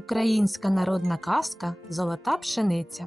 Українська народна казка Золота пшениця.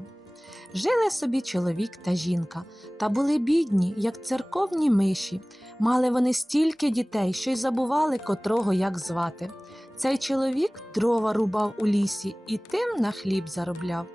Жили собі чоловік та жінка, та були бідні, як церковні миші. Мали вони стільки дітей, що й забували котрого як звати. Цей чоловік дрова рубав у лісі і тим на хліб заробляв.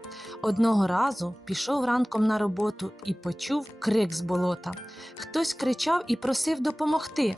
Одного разу пішов ранком на роботу і почув крик з болота. Хтось кричав і просив допомогти.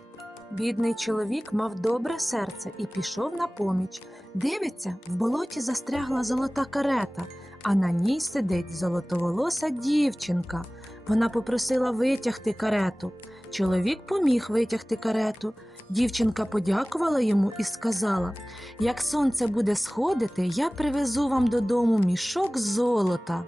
Бідний чоловік мав добре серце і пішов на поміч. Дивиться, в болоті застрягла золота карета, а на ній сидить золотоволоса дівчинка. Вона попросила витягти карету. Чоловік поміг витягти карету. Дівчинка подякувала йому і сказала: Як сонце буде сходити, я привезу вам додому мішок золота.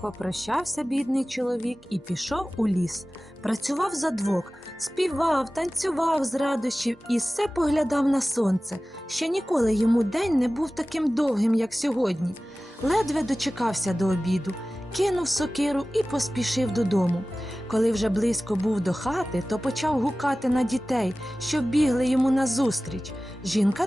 Попрощався бідний чоловік і пішов у ліс. Працював за двох, співав, танцював з радощів і все поглядав на сонце. Ще ніколи йому день не був таким довгим, як сьогодні. Ледве дочекався до обіду, кинув сокиру і поспішив додому. Коли вже близько був до хати, то почав гукати на дітей, що бігли йому назустріч. Жінка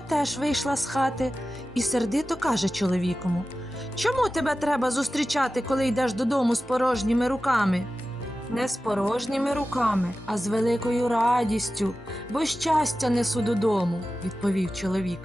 теж вийшла з хати і сердито каже чоловікому: Чому тебе треба зустрічати, коли йдеш додому з порожніми руками? Не з порожніми руками, а з великою радістю, бо щастя несу додому, відповів чоловік.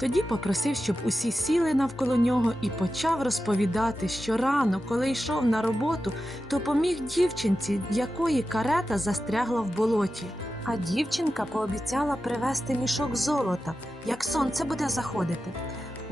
Тоді попросив, щоб усі сіли навколо нього і почав розповідати, що рано, коли йшов на роботу, то поміг дівчинці, якої карета застрягла в болоті. А дівчинка пообіцяла привезти мішок золота, як сонце буде заходити.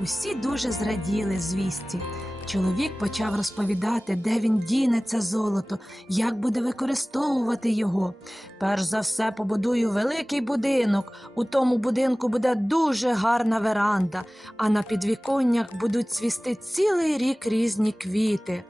Усі дуже зраділи звісті. Чоловік почав розповідати, де він діне це золото, як буде використовувати його. Перш за все побудую великий будинок. У тому будинку буде дуже гарна веранда, а на підвіконнях будуть цвісти цілий рік різні квіти.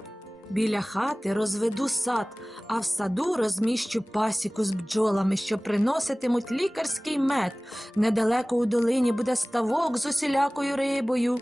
Біля хати розведу сад, а в саду розміщу пасіку з бджолами, що приноситимуть лікарський мед. Недалеко у долині буде ставок з усілякою рибою.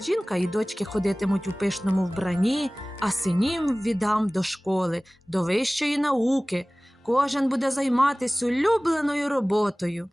Жінка і дочки ходитимуть у пишному вбранні, а синім віддам до школи, до вищої науки. Кожен буде займатися улюбленою роботою.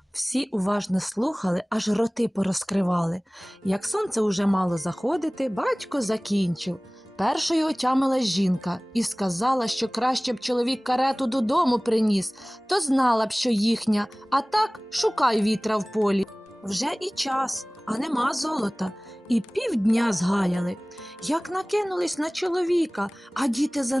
Всі уважно слухали, аж роти порозкривали. Як сонце уже мало заходити, батько закінчив. Першою отямилась жінка і сказала, що краще б чоловік карету додому приніс, то знала б, що їхня, а так шукай вітра в полі. Вже і час, а нема золота, і півдня згаяли. Як накинулись на чоловіка, а діти за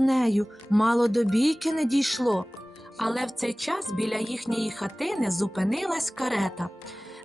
нею, мало до бійки не дійшло. Але в цей час біля їхньої хатини зупинилась карета.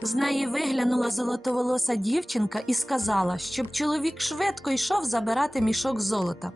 З неї виглянула золотоволоса дівчинка і сказала, щоб чоловік швидко йшов забирати мішок золота.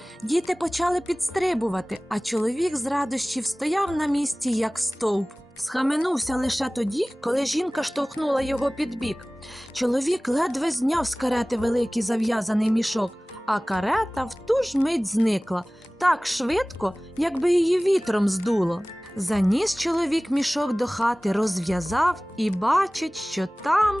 Діти почали підстрибувати, а чоловік з радощів стояв на місці, як стовп. Схаменувся лише тоді, коли жінка штовхнула його під бік. Чоловік ледве зняв з карети великий зав'язаний мішок, а карета в ту ж мить зникла так швидко, якби її вітром здуло. Заніс чоловік мішок до хати, розв'язав і бачить, що там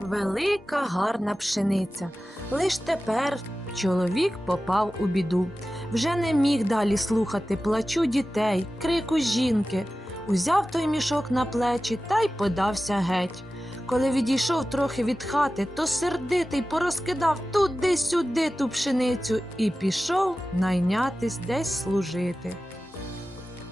велика гарна пшениця. Лиш тепер чоловік попав у біду. Вже не міг далі слухати плачу дітей, крику жінки. Узяв той мішок на плечі та й подався геть. Коли відійшов трохи від хати, то сердитий порозкидав туди-сюди ту пшеницю і пішов найнятись десь служити.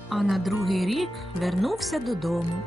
А на другий рік вернувся додому.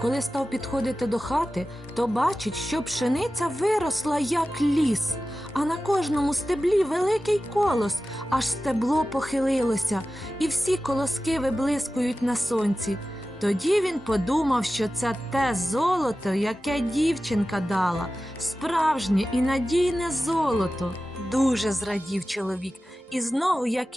Коли став підходити до хати, то бачить, що пшениця виросла як ліс, а на кожному стеблі великий колос, аж стебло похилилося, і всі колоски виблискують на сонці. Тоді він подумав, що це те золото, яке дівчинка дала, справжнє і надійне золото. Дуже зрадів чоловік, і знову, як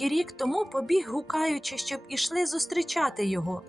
і рік тому, побіг, гукаючи, щоб ішли зустрічати його.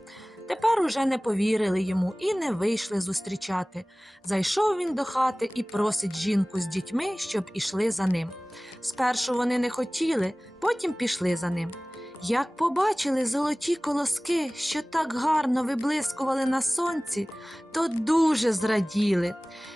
Тепер уже не повірили йому і не вийшли зустрічати. Зайшов він до хати і просить жінку з дітьми, щоб ішли за ним. Спершу вони не хотіли, потім пішли за ним. Як побачили золоті колоски, що так гарно виблискували на сонці, то дуже зраділи.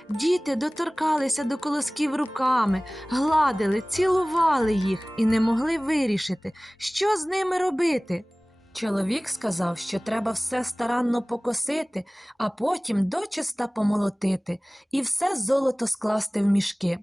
Діти доторкалися до колосків руками, гладили, цілували їх і не могли вирішити, що з ними робити. Чоловік сказав, що треба все старанно покосити, а потім дочиста помолотити і все золото скласти в мішки.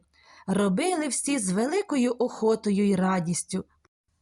робили всі з великою охотою й радістю.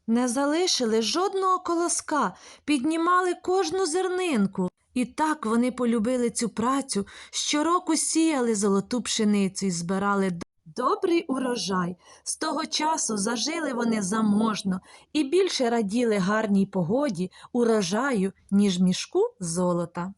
Не залишили жодного колоска, піднімали кожну зернинку. І так вони полюбили цю працю, щороку сіяли золоту пшеницю і збирали добрий урожай. З того часу зажили вони заможно і більше раділи гарній погоді, урожаю, ніж мішку золота.